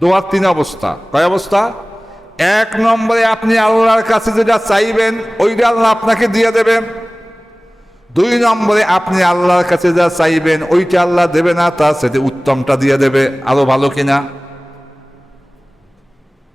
দোয়ার তিন অবস্থা। কয় অবস্থা? এক নম্বরে আপনি আল্লাহর কাছে যেটা চাইবেন, ওইটা আল্লাহ আপনাকে দিয়ে দেবেন। দুই নম্বরে আপনি আল্লাহর কাছে যা চাইবেন, ওইটা আল্লাহ দেবে না তার সাথে উত্তমটা দিয়ে দেবে। আরও ভালো কিনা?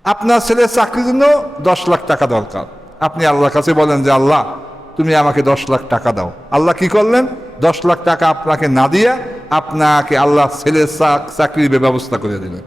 আপনার ছেলের চাকরির জন্য দশ লাখ টাকা দরকার। আপনি আল্লাহর কাছে বলেন যে, আল্লাহ, তুমি আমাকে দশ লাখ টাকা দাও। আল্লাহ কি করলেন? দশ লাখ টাকা আপনাকে না দিয়ে আপনাকে আল্লাহ ছেলের চাকরির ব্যবস্থা করে দিলেন।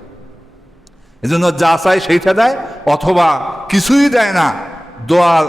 এজন্য যা চায় সেইটা দেয়, অথবা কিছুই দেয় না দোয়ার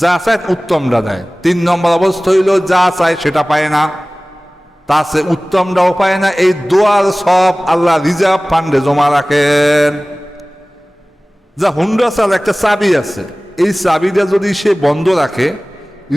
যা চায় উত্তমটা দেয়। তিন নম্বর অবস্থা হইল, যা চায় সেটা পায় না। তা সে উত্তমটাও পায় না, এই দোয়ার সব আল্লাহ রিজার্ভ ফান্ডে জমা রাখেন। যা হুন্ডা চাল একটা চাবি আছে, এই চাবিটা যদি সে বন্ধ রাখে,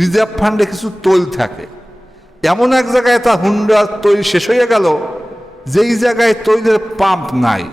রিজার্ভ ফান্ডে কিছু তৈল থাকে। এমন এক জায়গায় তার হুন্ডার তৈল শেষ হয়ে গেল, যেই জায়গায় তৈলের পাম্প নাই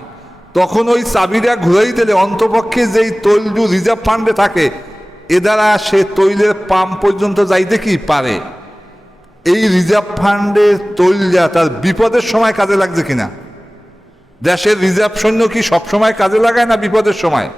তখন ওই চাবিটা ঘুরাই দিলে, অন্তপক্ষে যেই তৈলু রিজার্ভ ফান্ডে থাকে, এ দ্বারা সে তৈলের পাম্প পর্যন্ত যাইতে কি পারে? এই রিজার্ভ ফান্ডের তৈলটা তার বিপদের সময় কাজে লাগছে কিনা? দেশের রিজার্ভ সৈন্য কি সবসময় কাজে লাগায় না বিপদের সময়?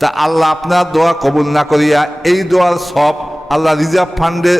তা আল্লাহ আপনার দোয়া কবুল না করিয়া এই দোয়ার সব আল্লাহ রিজার্ভ ফান্ডে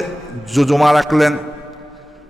জমা রাখলেন।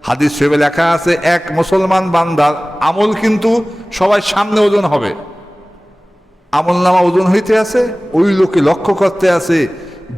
হাদিস শরীফে লেখা আছে, এক মুসলমান বান্দার আমল কিন্তু সবাই সামনে ওজন হবে। আমল নামা ওজন হইতে আছে, ওই লোকে লক্ষ্য করতে আছে,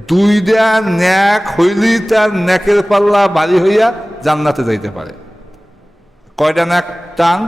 দুইটা ন্যাক হইলেই তার ন্যাকের পাল্লা বাড়ি হইয়া জান্নাতে যাইতে পারে। কয়টা ন্যাক? টান।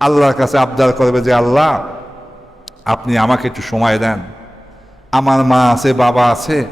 আল্লাহর কাছে আবদার করবে যে, আল্লাহ, আপনি আমাকে একটু সময় দেন। আমার মা আছে, বাবা আছে,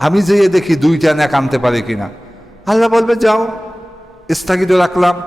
আমি যেয়ে দেখি দুইটা ন্যাক আনতে পারি কিনা। আল্লাহ বলবে, যাও, স্থগিত রাখলাম।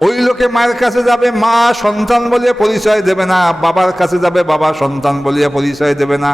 ওই লোকে মায়ের কাছে যাবে, মা সন্তান বলিয়ে পরিচয় দেবে না, বাবার কাছে যাবে, বাবা সন্তান বলিয়ে পরিচয় দেবে না।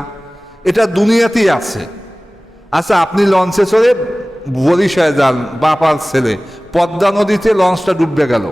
এটা দুনিয়াতেই আছে। আচ্ছা আপনি লঞ্চে চড়ে বরিশায় যান বাপার ছেলে। পদ্মা নদীতে লঞ্চটা ডুববে গেল।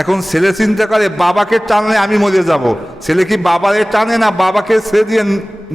এখন ছেলে চিন্তা করে, বাবাকে টানলে আমি মরে যাব। ছেলে কি বাবারে টানে না বাবাকে ছেড়ে দিয়ে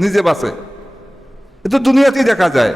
নিজে বাসে এ তো দুনিয়াতেই দেখা যায়।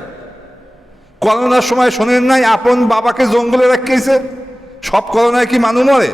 করোনার সময় শোনেন নাই, আপন বাবাকে জঙ্গলে রেখেছে সব করোনায় কি মানুষ মরে?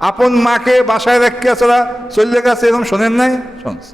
আপন মাকে বাসায় রেখে ছাড়া চলে গেছে এরকম শোনেন নাই? শুনছে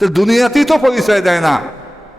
তো দুনিয়াতেই তো পরিচয় দেয় না।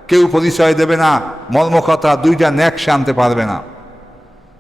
কেউ পরিচয় দেবে না, মর্মকথা দুইটা ন্যাক সে আনতে পারবে না।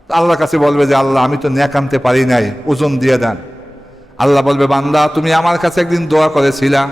আল্লাহর কাছে বলবে যে, আল্লাহ, আমি তো ন্যাক আনতে পারি নাই, ওজন দিয়ে দেন। আল্লাহ বলবে, বান্দা, তুমি আমার কাছে একদিন দোয়া করেছিলা।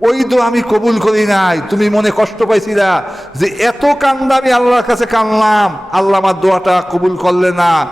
ওই দোয়া আমি কবুল করি নাই। তুমি মনে কষ্ট পাইছিলা যে, এত কান্দা আমি আল্লাহর কাছে কানলাম। আল্লাহ আমার দোয়াটা কবুল করলে না।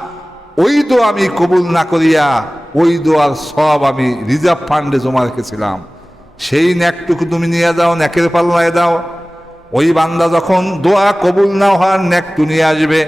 ওই দোয়া আমি কবুল না করিয়া, ওই দোয়ার সব আমি রিজার্ভ ফান্ডে জমা রেখেছিলাম। সেই ন্যাকটুকু তুমি নিয়ে যাও, ন্যাকের পাল্লায় দাও ওই বান্দা যখন দোয়া কবুল না হওয়ার ন্যাকটু নিয়ে আসবে,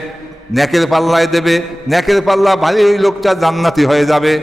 ন্যাকের পাল্লায় দেবে, ন্যাকের পাল্লা ভারী ওই লোকটা জান্নাতি হয়ে যাবে।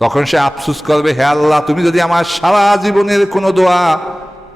তখন সে আফসুস করবে, হে আল্লাহ, তুমি যদি আমার সারা জীবনের কোনো দোয়া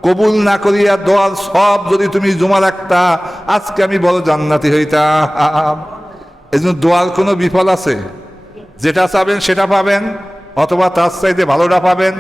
কবুল না করিয়া, দোয়ার সব যদি তুমি জমা রাখতা, আজকে আমি বড় জান্নাতি হইতাম। এই জন্য দোয়ার কোনো বিফল আছে? যেটা চাবেন সেটা পাবেন, অথবা তার চাইতে ভালোটা পাবেন,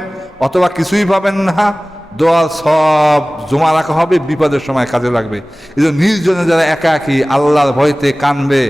অথবা কিছুই পাবেন না। দোয়া সব জমা রাখা হবে, বিপদের সময় কাজে লাগবে। এই জন্য নির্জনে যারা একাকী, আল্লাহর ভয়তে কানবে,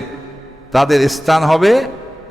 তাদের স্থান হবে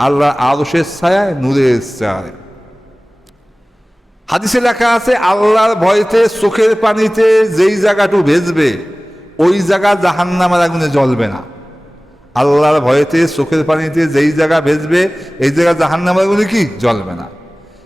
আল্লাহ আরশের ছায়ায়, নূরের ছায়ায়। হাদিসে লেখা আছে, আল্লাহর ভয়তে চোখের পানিতে যেই জায়গাটু ভেজবে, ওই জায়গা জাহান্নামের আগুনে জ্বলবে না। আল্লাহর ভয়েতে, চোখের পানিতে যেই জায়গা ভেজবে, এই জায়গা জাহান্নামের আগুনে কি? জ্বলবে না।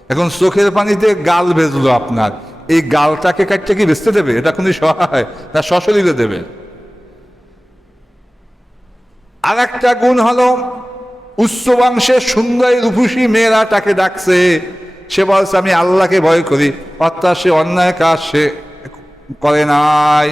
এখন চোখের পানিতে গাল ভেজলো আপনার। এই গালটাকে কাটটা কি বেচতে দেবে? এটা কোনো সহায় না সশরীরে দেবে? আর একটা গুণ হলো উচ্চবংশের সুন্দরী রূপসী মেয়েরা তাকে ডাকছে। সে বলছে, আমি আল্লাহকে ভয় করি। অর্থাৎ সে অন্যায় কাজ সে করে নাই।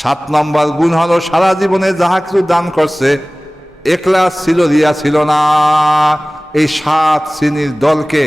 সাত নম্বর গুণ হলো সারা জীবনে যাহা কিছু দান করছে একলাস ছিল রিয়া ছিল না। এই সাত শ্রেণির দলকে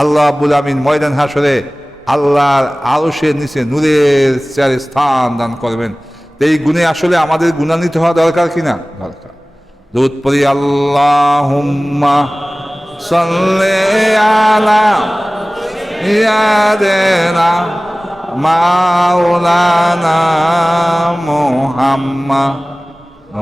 আল্লাহ আব্বুল আমিন ময়দান হাসরে আল্লাহর আলসের নিচে নূরের চেয়ারে স্থান দান করবেন। এই গুণে আসলে আমাদের গুণান্বিত হওয়া দরকার কিনা দরকার। দুধ পরি আল্লাহুম্মা সাল্লি আলা ইয়াদেনা মাওলানা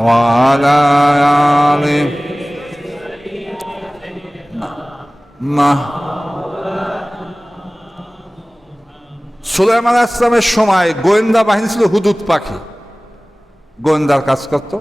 ওয়ালা আলি মা সুলাইমান আসলামের সময় গোয়েন্দা বাহিনী ছিল হুদুদ পাখি। গোয়েন্দার কাজ করত।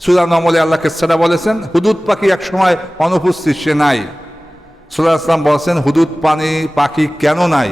সুলান আমলে আল্লাহ কেসারা বলেছেন, হুদুদ পাখি এক সময় অনুপস্থিত, সে নাই। সুলাহ আসলাম বলেছেন, হুদুদ পানি, পাখি কেন নাই?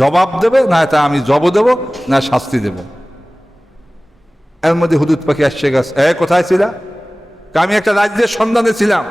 জবাব দেবে, না তা আমি জব দেব, না শাস্তি দেব। এর মধ্যে হুদুদ পাখি আসছে গেছে এ, কোথায় ছিলাম আমি একটা রাজ্যের সন্ধানে ছিলাম।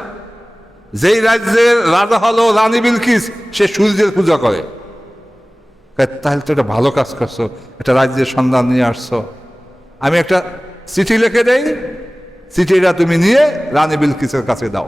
যেই রাজ্যের রাজা হলো রানী বিলকিস, সে সূর্যের পূজা করে। তাহলে তো এটা ভালো কাজ করছ, একটা রাজ্যের সন্ধান নিয়ে আসছো। আমি একটা চিঠি লিখে দেই, চিঠিটা তুমি নিয়ে রানী বিলকিসের কাছে দাও।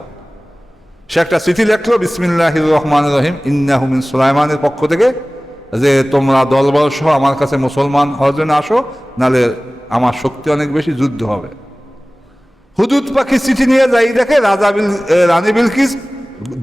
সে একটা চিঠি লিখলো বিসমিল্লাহ রহমান রহিম ইন্নাহুমিন সুলাইমানের পক্ষ থেকে, যে তোমরা দলবল সহ আমার কাছে মুসলমান হওয়ার জন্য আসো, নালে আমার শক্তি অনেক বেশি, যুদ্ধ হবে। হুদুদ পাখি চিঠি নিয়ে যাই দেখে রাজা বিল রানী বিলকিস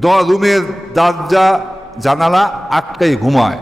দ- রুমের দরজা, জানালা আটকাই ঘুমায়।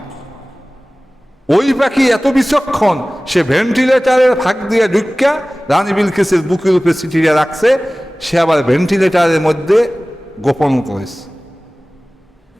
ওই পাখি এত বিচক্ষণ, সে ভেন্টিলেটারের ফাঁক দিয়ে ঢুকিয়া রানী বিলকিসের বুকের উপরে চিঠিটা রাখছে, সে আবার ভেন্টিলেটারের মধ্যে গোপন করেছে।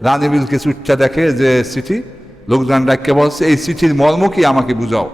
রানী বিলকিস উচ্চা দেখে যে চিঠি, লোকজন ডাককে বলছে, এই চিঠির মর্ম কি আমাকে বুঝাও?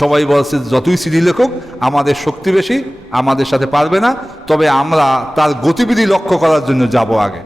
সবাই বলছে, যতই চিঠি লেখক, আমাদের শক্তি বেশি, আমাদের সাথে পারবে না, তবে আমরা তার গতিবিধি লক্ষ্য করার জন্য যাব আগে।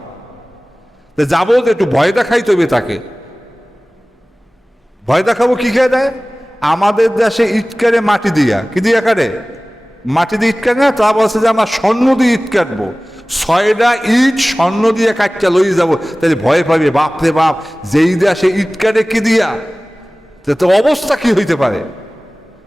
তো যাব তো একটু ভয় দেখাই তবে তাকে। ভয় দেখাবো কি খেয়ে দেয়? আমাদের দেশে ইট কাটে মাটি দিয়া। কি দিয়া কাটে মাটি দিয়ে ইট না? তা বলছে যে আমরা স্বর্ণ দিয়ে ইট কাটবো। ছয়টা ইট স্বর্ণ দিয়ে কাটটা লই যাব। তাহলে ভয় পাবে, বাপরে বাপ, যেই দেশে ইট কাটে কি দিয়া? তো অবস্থা কি হইতে পারে?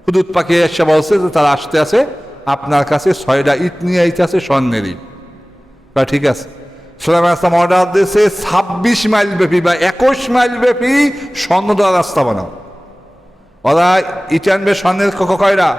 হুদুদ পাখি এসে বলছে যে, তারা আসতে আছে, আপনার কাছে ছয়টা ইট নিয়ে আইতে আছে স্বর্ণের ইট। বা ঠিক আছে। সোলাইমান আসলাম অর্ডার দিয়েছে, ছাব্বিশ মাইল ব্যাপী বা একুশ মাইল ব্যাপী স্বর্ণ দেওয়া রাস্তা বানাও। ওরা ইট আনবে স্বর্ণের ক- ক-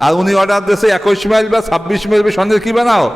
আর উনি অর্ডার দিয়েছে, একুশ মাইল বা ছাব্বিশ মাইল ব্যাপী স্বর্ণের কি বানাও?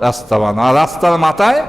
রাস্তা বানাও। আর রাস্তার মাথায়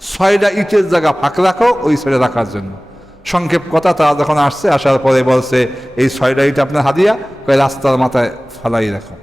ছয়টা ইটের জায়গা ফাঁক রাখো, ওই সাইডে রাখার জন্য। সংক্ষেপ কথা তারা যখন আসছে, আসার পরে বলছে, এই ছয়টা ইট আপনার হাদিয়া? কয়, রাস্তার মাথায় ফালাই রাখো।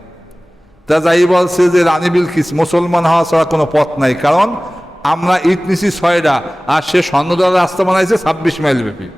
তা যাই বলছে যে, রানী বিলকিস, মুসলমান হওয়া ছাড়া কোনো পথ নাই। কারণ আমরা ইট ছয়টা আর সে স্বর্ণদ্বার রাস্তা বানাইছে ছাব্বিশ মাইল ব্যাপী।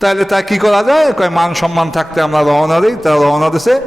তাহলে তা কি করা যায়? কয়, মান সম্মান থাকতে আমরা রওনা দিই। তারা রওনা দিছে।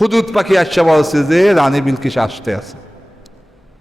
হুদুদ পাখি আসছে, বলছে যে, রানী বিলকিস আসতে আছে।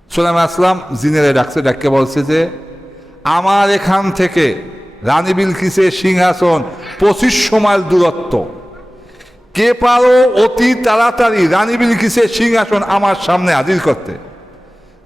সোলাম আসলাম, জিনেরে ডাকছে, ডাককে বলছে যে, আমার এখান থেকে রানী বিলকিসের সিংহাসন পঁচিশশো মাইল দূরত্ব। কে পারো অতি তাড়াতাড়ি রানী বিলকিসের সিংহাসন আমার সামনে হাজির করতে?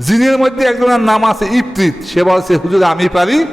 জিনের মধ্যে একজনের নাম আছে ইপ্রিত, সে বলছে, হুজুর, আমি পারি।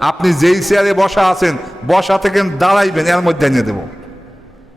আপনি যেই চেয়ারে বসা আছেন, বসা থেকে দাঁড়াইবেন, এর মধ্যে এনে দেব।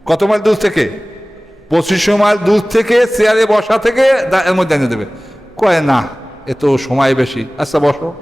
কত মাইল দূর থেকে? পঁচিশশো মাইল দূর থেকে, চেয়ারে বসা থেকে এর মধ্যে এনে দেবে। কয়, না এ তো সময় বেশি। আচ্ছা বসো।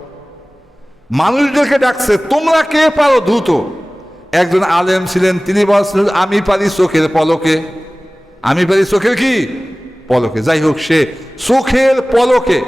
মানুষদেরকে ডাকছে, তোমরা কে পারো দ্রুত? একজন আলেম ছিলেন, তিনি বলছিলেন, আমি পারি চোখের পলকে। আমি পারি চোখের কি? পলকে। যাই হোক, সে চোখের পলকে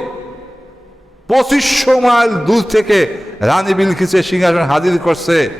পঁচিশশো মাইল দূর থেকে রানী বিলকিসের সিংহাসন হাজির করছে।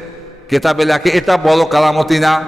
কেতাবে লেখে, এটা বড় কারামতি না।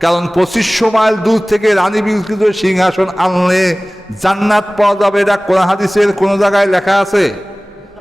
কারণ পঁচিশশো মাইল দূর থেকে রানী বিলকিসের সিংহাসন আনলে জান্নাত পাওয়া যাবে। এটা কোন হাদিসের কোন জায়গায় লেখা আছে?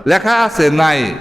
লেখা আছে? নাই।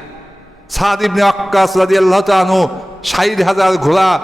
সাদ ইবনে আক্কাস রাদিয়াল্লাহু তাআলা ষাট হাজার ঘোড়া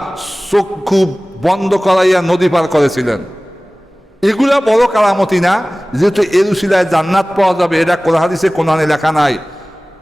চক্ষু বন্ধ করাইয়া নদী পার করেছিলেন। এগুলা বড় কারামতি না? যেহেতু এরুসিলায় জান্নাত পাওয়া যাবে, এটা কোন হাদিসে কোরআনে লেখা নাই।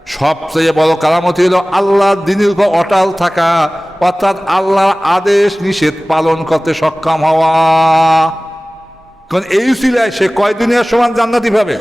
সবচেয়ে বড় কারামতি হলো আল্লাহর দিনের উপর অটাল থাকা, অর্থাৎ আল্লাহর আদেশ নিষেধ পালন করতে সক্ষম হওয়া। কারণ এই উসিলায় সে কয় দুনিয়ার সমান জান্নাতি পাবে?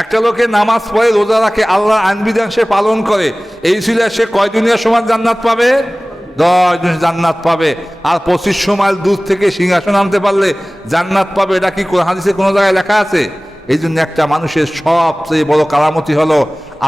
একটা লোকে নামাজ পড়ে, রোজা রাখে আল্লাহ আইনবিধান সে পালন করে। এই ছিল সে কয় দুনিয়ার সমান জান্নাত পাবে? দশ দিন জান্নাত পাবে। আর পঁচিশশো মাইল দূর থেকে সিংহাসন আনতে পারলে জান্নাত পাবে। এটা কি হাদিসে কোনো জায়গায় লেখা আছে? এই জন্য একটা মানুষের সবচেয়ে বড় কারামতি হলো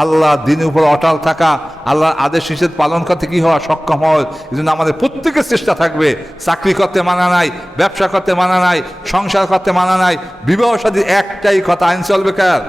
আল্লাহ দিনের উপর অটাল থাকা, আল্লাহর আদেশ নিষেধ পালন করতে কি হওয়া সক্ষম হওয়া। এই জন্য আমাদের প্রত্যেকের চেষ্টা থাকবে। চাকরি করতে মানা নাই, ব্যবসা করতে মানা নাই, সংসার করতে মানা নাই, বিবাহ সাদী একটাই কথা, আইন চলবে কার?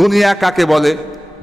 দুনিয়া কাকে বলে?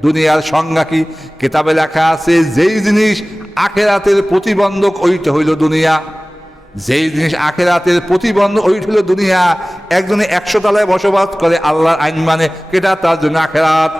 দুনিয়ার সংজ্ঞা কি? কেতাবে লেখা আছে, যেই জিনিস আখেরাতের প্রতিবন্ধক ওইটা হইল দুনিয়া। যেই জিনিস আখেরাতের প্রতিবন্ধক ওইটা হইল দুনিয়া, একজনে একশো তলায় বসবাস করে, আল্লাহর আইন মানে কেটা? তার জন্য আখেরাত।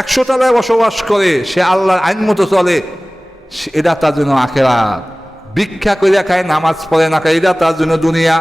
একশো তলায় বসবাস করে, সে আল্লাহর আইন মতো চলে এটা তার জন্য আখেরাত। ভিক্ষা করিয়া খায়, নামাজ পড়ে না খায়, এটা তার জন্য দুনিয়া।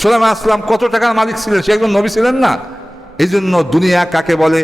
সোলাম আসলাম, কত টাকার মালিক ছিলেন? সে একজন নবী ছিলেন না? এই জন্য দুনিয়া কাকে বলে?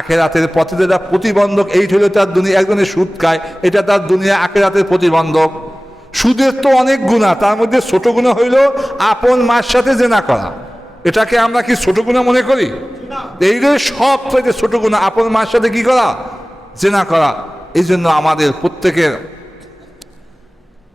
আখেরাতের পথে যেটা প্রতিবন্ধক, এই হলো তার দুনিয়া, একজনের সুদ খায়, এটা তার দুনিয়া আখেরাতের প্রতিবন্ধক। সুদের তো অনেক গুণা, তার মধ্যে ছোট গুণা হইল আপন মার সাথে জেনা করা। এটাকে আমরা কি ছোট গুণা মনে করি? এই সব থেকে ছোট গুণা, আপন মার সাথে কি করা? জেনা করা। এই জন্য আমাদের প্রত্যেকের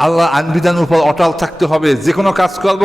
আল্লাহ আইন বিধানের উপর অটল থাকতে হবে। যে কোনো কাজ করব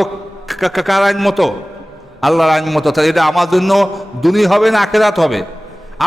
কার আইন মতো। আল্লাহর আইন মতো এটা আমার জন্য দুনি হবে না আখেরাত হবে?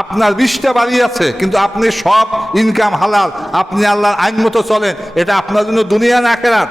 আপনার বিশটা বাড়ি আছে, কিন্তু আপনি সব ইনকাম হালাল, আপনি আল্লাহর আইন মতো চলেন, এটা আপনার জন্য দুনিয়া না আখেরাত?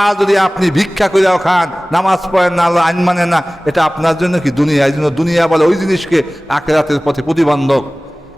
আর যদি আপনি ভিক্ষা করে খান, নামাজ পড়েন না আল্লাহ আইন মানেন না, এটা আপনার জন্য কি দুনিয়া? এই জন্য দুনিয়া বলে ওই জিনিসকে আখেরাতের পথে প্রতিবন্ধক।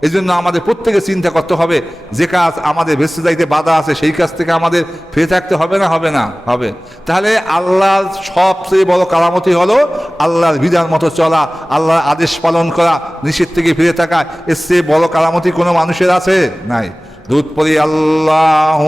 এই জন্য আমাদের প্রত্যেকে চিন্তা করতে হবে, যে কাজ আমাদের বেঁচে যাইতে বাধা আছে, সেই কাজ থেকে আমাদের ফিরে থাকতে হবে না হবে না, হবে। তাহলে আল্লাহর সবচেয়ে বড় কারামতি হলো আল্লাহর বিধান মতো চলা, আল্লাহর আদেশ পালন করা, নিষেধ থেকে ফিরে থাকা। এর চেয়ে বড় কারামতি কোনো মানুষের আছে? নাই। দুধ পরি আল্লাহ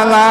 আলা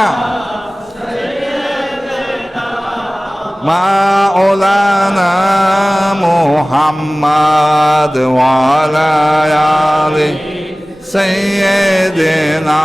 মাওলানা মোহাম্মদ ওয়ালা আলি সাইয়্যিদিনা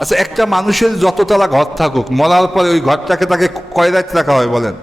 আচ্ছা একটা মানুষের যততলা ঘর থাকুক, মরার পরে ওই ঘরটাকে তাকে কয় রাত রাখা হয় বলেন?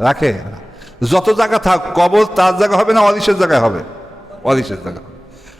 রাখে? যত জায়গা থাক, কবর তার জায়গা হবে না অলিশের জায়গায় হবে? অলিশের জায়গা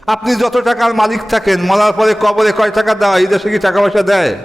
আপনি যত টাকার মালিক থাকেন, মরার পরে কবরে কয় টাকা দেওয়া এই দেশে কি টাকা পয়সা দেয়?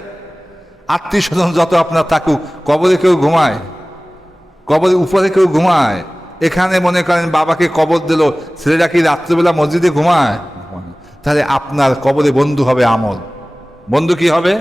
আত্মীয় স্বজন যত আপনার থাকুক, কবরে কেউ ঘুমায় কবরের উপরে কেউ ঘুমায়। এখানে মনে করেন বাবাকে কবর দিল ছেলেটা কি রাত্রেবেলা মসজিদে ঘুমায়? তাহলে আপনার কবরে বন্ধু হবে আমল। বন্ধু কি হবে?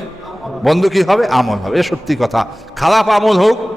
বন্ধু কি হবে? আমল হবে। সত্যি কথা। খারাপ আমল হোক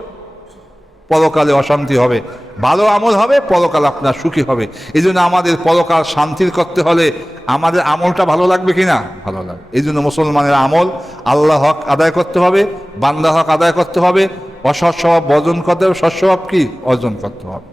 পরকালে অশান্তি হবে, ভালো আমল হবে, পরকাল আপনার সুখী হবে। এই জন্য আমাদের পরকাল শান্তির করতে হলে আমাদের আমলটা ভালো লাগবে কি না ভালো লাগবে। এই জন্য মুসলমানের আমল আল্লাহ হক আদায় করতে হবে, বান্দা হক আদায় করতে হবে, অসৎ স্বভাব বর্জন করতে হবে, সৎ স্বভাব কি? অর্জন করতে হবে।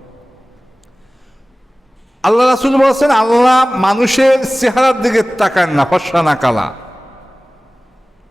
আল্লাহ রাসুল বলছেন, আল্লাহ মানুষের চেহারার দিকে তাকান না, ফর্সা না কালা।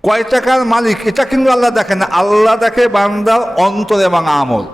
কয় টাকার মালিক? এটা কিন্তু আল্লাহ দেখেন না। আল্লাহ দেখে বান্দার অন্তর এবং আমল।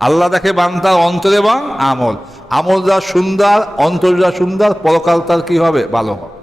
আল্লাহ দেখে বান্দার অন্তর এবং আমল। আমল যা সুন্দর, অন্তর যা সুন্দর, পরকাল তার কি হবে? ভালো হবে।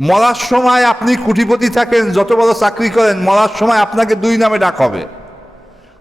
মরার সময় আপনি কুটিপতি থাকেন, যত বড় চাকরি করেন, মরার সময় আপনাকে দুই নামে ডাক হবে।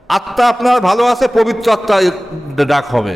আত্মা আপনার ভালো আছে, পবিত্র আত্মা ডাক হবে।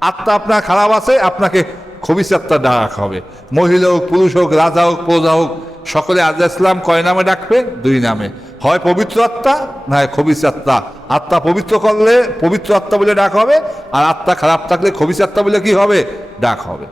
আত্মা আপনার খারাপ আছে, আপনাকে খবিস আত্মা ডাক হবে। মহিলা হোক, পুরুষ হোক, রাজা হোক, প্রজা হোক সকলে আজ ইসলাম কয় নামে ডাকবে? দুই নামে। হয় পবিত্র আত্মা, না হয় খবিস আত্মা। আত্মা পবিত্র করলে পবিত্র আত্মা বলে ডাক হবে, আর আত্মা খারাপ থাকলে খবিস আত্মা বলে কি হবে? ডাক হবে।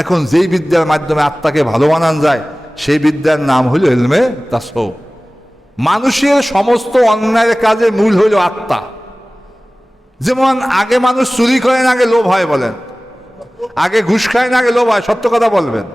এখন যেই বিদ্যার মাধ্যমে আত্মাকে ভালো বানান যায়, সেই বিদ্যার নাম হইল এলমে তাসৌ মানুষের সমস্ত অন্যায়ের কাজে মূল হইল আত্মা। যেমন আগে মানুষ চুরি করেন আগে লোভ হয় বলেন। আগে ঘুষ খায় না, আগে লোভ হয়, সত্য কথা বলবেন।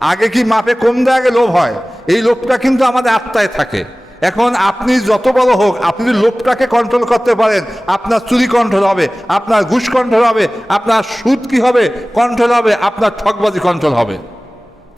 আগে কি মাপে কম দেয় আগে লোভ হয়? এই লোভটা কিন্তু আমাদের আত্মায় থাকে। এখন আপনি যত বড় হোক, আপনি যদি লোভটাকে কন্ট্রোল করতে পারেন, আপনার চুরি কন্ট্রোল হবে, আপনার ঘুষ কন্ট্রোল হবে, আপনার সুদ কি হবে কন্ট্রোল হবে, আপনার ঠকবাজি কন্ট্রোল হবে।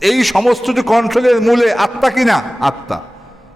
এই সমস্ত যে কন্ট্রোলের মূলে আত্মা কিনা আত্মা।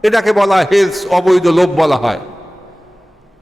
এটাকে বলা হেলস অবৈধ লোভ বলা হয়।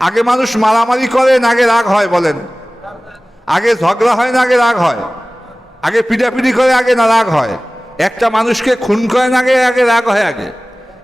আগে মানুষ মারামারি করেন আগে রাগ হয় বলেন। আগে ঝগড়া হয়, না আগে রাগ হয়। আগে পিটাপিটি করে, আগে না রাগ হয়। একটা মানুষকে খুন করেন আগে আগে রাগ হয় আগে।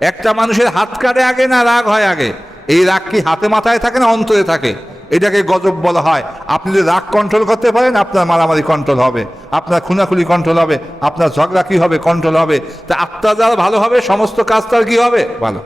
একটা মানুষের হাত কাটে আগে না রাগ হয় আগে? এই রাগ কি হাতে মাথায় থাকে না অন্তরে থাকে? এটাকে গজব বলা হয়। আপনি যদি রাগ কন্ট্রোল করতে পারেন, আপনার মারামারি কন্ট্রোল হবে। আপনার খুনাখুনি কন্ট্রোল হবে। আপনার ঝগড়া কি হবে কন্ট্রোল হবে। তা আত্মা যারা ভালো হবে, সমস্ত কাজ তার কি হবে? ভালো।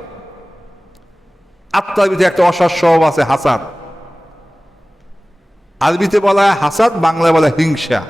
আত্মার ভিতরে একটা অসৎ স্বভাব আছে হাসাদ আরবিতে বলা হয় হাসাদ বাংলায় বলা হিংসা।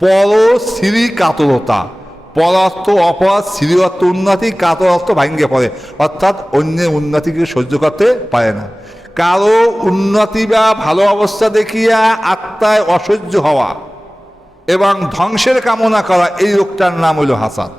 পর সিরি কাতরতা। পর অর্থ অপরাধ অর্থ উন্নতি কাতর অর্থ ভাঙ্গে পড়ে। অর্থাৎ অন্যের উন্নতিকে সহ্য করতে পারে না। কারও উন্নতি বা ভালো অবস্থা দেখিয়া আত্মায় অসহ্য হওয়া এবং ধ্বংসের কামনা করা, এই রোগটার নাম হইল হাসাদ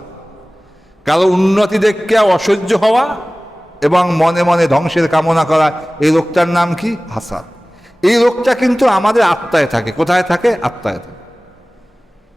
কারও উন্নতি দেখিয়া অসহ্য হওয়া এবং মনে মনে ধ্বংসের কামনা করা, এই রোগটার নাম কি? হাসাদ এই রোগটা কিন্তু আমাদের আত্মায় থাকে। কোথায় থাকে? আত্মায় থাকে।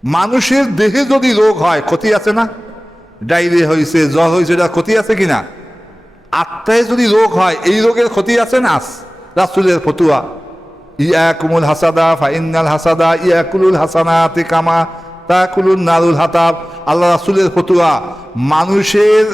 মানুষের দেহে যদি রোগ হয়, ক্ষতি আছে না? ডায়রিয়া হয়েছে জ্বর হয়েছে এটা ক্ষতি আছে কিনা? আত্মায় যদি রোগ হয়, এই রোগের ক্ষতি আছে না? রাসুলের ফতুয়া। ইয়াকুমুল হাসাদা ফাইনাল হাসাদা ইয়াকুলুল হাসানাতে কামা তাকুলুল নারুল হাতাব। আল্লাহ রাসুলের ফতুয়া। মানুষের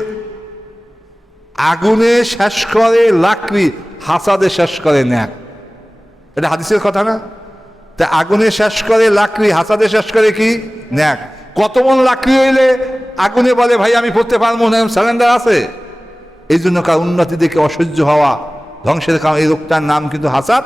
আগুনে শেষ করে লাকড়ি, হাসাদে শেষ করে ন্যাক। এটা হাদিসের কথা না? তা আগুনে শেষ করে লাকড়ি, হাসাদে শেষ করে কি? ন্যাক কত মন লাকড়ি হইলে আগুনে বলে, ভাই, আমি পড়তে পারব না, স্যালেন্ডার আছে। এই জন্য কার উন্নতি দেখে অসহ্য হওয়া, ধ্বংসের কারণ। এই রোগটার নাম কিন্তু হাসাদ।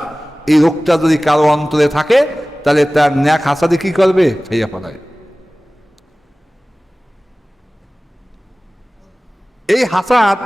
এই রোগটা যদি কারও অন্তরে থাকে, তাহলে তার ন্যাক হাসাদে কি করবে? খাইয়া ফেলায় এই হাসাদ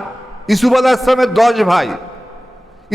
ইসুফ আলাহ ইসলামের দশ ভাই।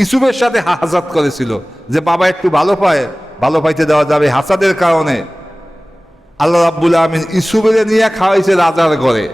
ইসুফের সাথে হাসাদ করেছিল যে, বাবা, একটু ভালো পায়। ভালো পাইতে দেওয়া যাবে হাসাদের কারণে। আল্লাহ রাব্বুল আমিন ইসুফের নিয়ে খাওয়াইছে রাজার ঘরে।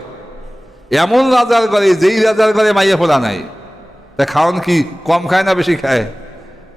এমন রাজার ঘরে যেই রাজার ঘরে মাইয়া ফোলা নাই। তা খাওয়ান কি কম খায় না বেশি খায়?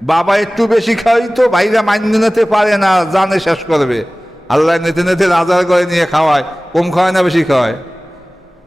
বাবা একটু বেশি খাওয়াই তো ভাইরা মান্য নিতে পারে না, জানে শেষ করবে। আল্লাহ নেতে নেতে রাজার ঘরে নিয়ে খাওয়ায়, কম খাওয়ায় না বেশি খাওয়ায়।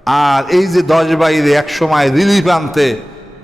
আর এই যে দশ বাইরে এক সময় রিলিফ আনতে,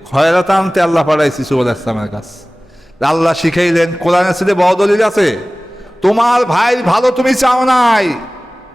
খয়রাত আনতে আল্লাহ পাঠাইছি সুবল ইসলামের কাছে। আল্লাহ শিখাইলেন, কোরআন আছে বড় দলিল আছে। তোমার ভাই ভালো তুমি চাও নাই,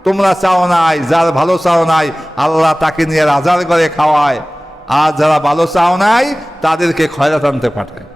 তোমরা চাও নাই, যার ভালো চাও নাই, আল্লাহ তাকে নিয়ে রাজার ঘরে খাওয়ায়। আর যারা ভালো চাও নাই, তাদেরকে খয়রাত আনতে পাঠায়।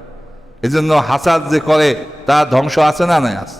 এই জন্য হাসাদ যে করে, তার ধ্বংস আছে না নাই আছে?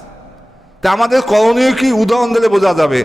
তা আমাদের করণীয় কি? উদাহরণ দিলে বোঝা যাবে।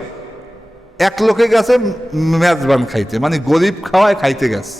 এক লোকে গেছে মেজবান খাইতে মানে গরিব খাওয়ায় খাইতে গেছে।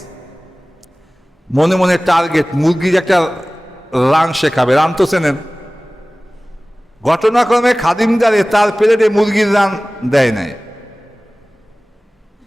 মনে মনে টার্গেট মুরগির একটা রান শেখাবে। রান তো চেনেন। ঘটনাক্রমে খাদিমদারে তার প্লেটে মুরগির রান দেয় নাই।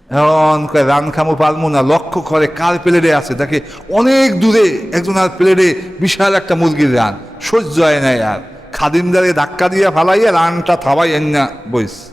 এখন রান খামো পারব না, লক্ষ্য করে কার প্লেটে আছে। তাকে অনেক দূরে একজন আর প্লেটে বিশাল একটা মুরগির রান। সহ্য হয় নাই আর। খাদিমদারে ধাক্কা দিয়ে ফালাইয়া রানটা থাবাই না বইস।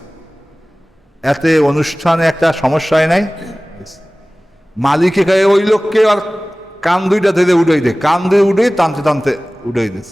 এতে অনুষ্ঠানে একটা সমস্যা নাই। মালিকে ওই লোককে আর কান দুইটা ধরে উড়াই দে। কান দিয়ে উড়ে টানতে টানতে উড়াই দিস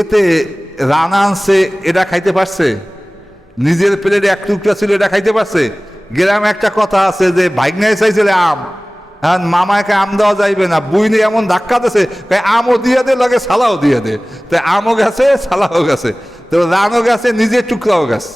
এতে রানা আনছে, এটা খাইতে পারছে? নিজের প্লেটে এক টুকরা ছিল, এটা খাইতে পারছে? গ্রামে একটা কথা আছে যে ভাইগনায় চাইছিল আম। হ্যাঁ মামাকে আম দেওয়া যাইবে না। বুইনে এমন ধাক্কা কই আমও দিয়ে দে, লাগে সালাও দিয়ে দে। তো আমও গেছে, সালাও গেছে। তো রানও গেছে, নিজের টুকরাও গেছে।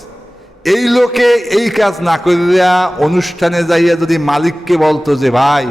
এই লোকে এই কাজ না করিয়া অনুষ্ঠানে যাইয়া যদি মালিককে বলতো যে, ভাই,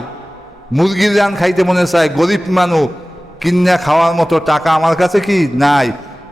মুরগির রান খাইতে মনে চায়, গরিব মানুষ, কিনা খাওয়ার মতো টাকা আমার কাছে কি নাই?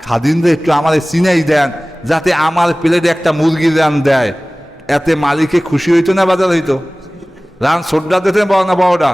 খাদিনদের একটু আমার চিনাই দেন, যাতে আমার প্লেটে একটা মুরগির রান দেয়। এতে মালিকে খুশি হইতো না বাজার হইতো? রান সোড্ডা দিতে বড় না বড়টা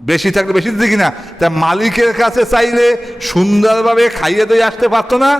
বেশি থাকলে বেশি দিতে কিনা তা মালিকের কাছে চাইলে সুন্দরভাবে খাইয়ে দিয়ে আসতে পারতো না?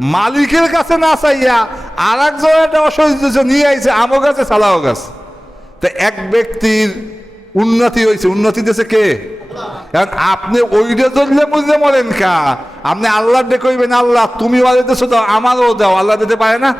মালিকের কাছে না চাইয়া আর একজন একটা অসহ্য নিয়ে আইছে, আমও গাছে সালাও গাছ। তা এক ব্যক্তির উন্নতি হয়েছে। উন্নতি দিয়েছে কে? কারণ আপনি ওইটা চললে বুঝতে মরেন কা। আপনি আল্লাহ ডে কইবেন, আল্লাহ, তুমি দেছো দাও আমারও দাও। আল্লাহ দিতে পারে না?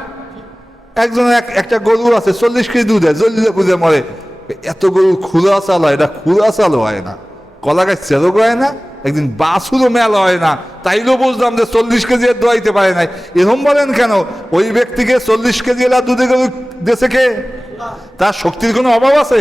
একজন এক- একটা গরু আছে, চল্লিশ কেজি দুধ দেয় চল্লিশে বুঝে মরে। এত গরু খুরা চাল হয় এটা খুরা চাল হয় না। কলা গাছ চেরো হয় না। একদিন বাসুরও মেলা হয় না, তাইলেও বুঝলাম যে চল্লিশ কেজি আর দোয়াইতে পারে নাই। এরকম বলেন কেন? ওই ব্যক্তিকে চল্লিশ কেজি এলা দুধে গরু দেশে কে? তার শক্তির কোনো অভাব আছে?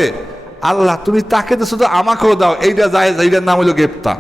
আল্লাহ, তুমি তাকে তো আমাকেও দাও, এইটা যায় এইটার নাম হলো গ্রেপ্তার।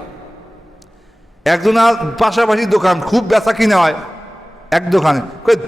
একজন আর পাশাপাশি দোকান, খুব বেচা কিনে হয়, এক দোকানে।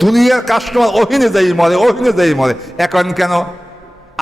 দুনিয়ার কাস্টমার ওহিনে যাই মরে ওহিনে যাই মরে। এখন কেন?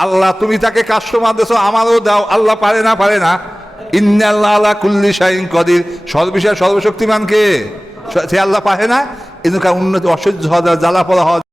আল্লাহ, তুমি তাকে কাস্টমার দেছো, আমারও দাও, আল্লাহ পারে না পারে না। ইন্নাল্লাহ আলা সে আল্লাহ পাহে না? এদের উন্নতি অসহ্য হওয়া জ্বালা পড়া হওয়া